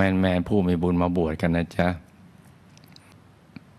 แมนแมนๆผู้มีบุญมาบวชกันนะจ๊ะ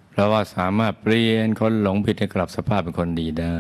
เพราะว่าสามารถเปลี่ยนคนหลงผิดให้กลับสภาพเป็นคนดีได้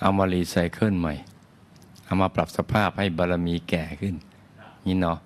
เอามารีไซเคิลใหม่ เอามาปรับสภาพให้บารมีแก่ขึ้น นี่เนาะ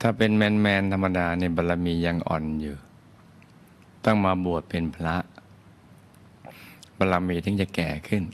ถ้าเป็นแมนแมนๆธรรมดาเนี่ยบารมียังอ่อนอยู่ ต้องมาบวชเป็นพระ บารมีถึงจะแก่ขึ้น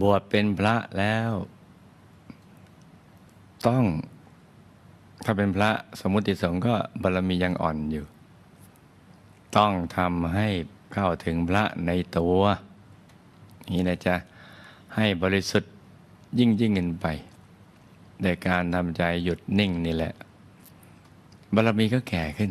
บวชเป็นพระแล้ว ต้อง ถ้าเป็นพระสมุติสงฆ์ก็บารมียังอ่อนอยู่ ต้องทำให้เข้าถึงพระในตัวนี่นะจ๊ะให้บริสุทธิ์ยิ่งยิ่งขึ้นไปโดยการทำใจหยุดนิ่งนี่แหละบารมีก็แก่ขึ้น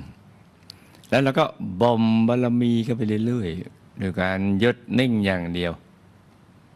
แล้วเราก็บ่มบารมีก็ไปเรื่อยๆโดยการหยุดนิ่งอย่างเดียว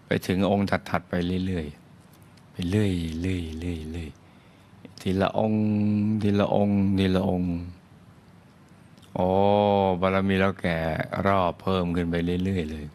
ไปถึงองค์ถัดๆไปเรื่อยๆไปเรื่อยๆเรื่อยๆ ทีละองค์ทีละองค์ทีละองค์โอ้บารมีเราแก่รอบเพิ่มขึ้นไปเรื่อย ๆ เลย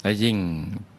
แล้วยิ่ง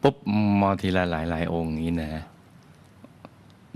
ปุ๊บมาทีละหลาย ๆ องค์อย่างนี้นะ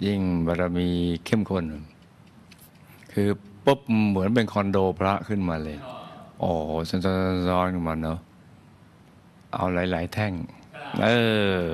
ยิ่งบารมีเข้มข้น คือปุ๊บเหมือนเป็นคอนโดพระขึ้นมาเลย โอ้ซ้อนๆๆขึ้นมาเนาะเอาหลาย ๆ แท่ง เออ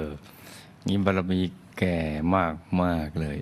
นี่บารมี แก่มากมากเลย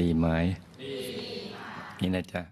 ดีไหมดีนี่นะจ๊ะ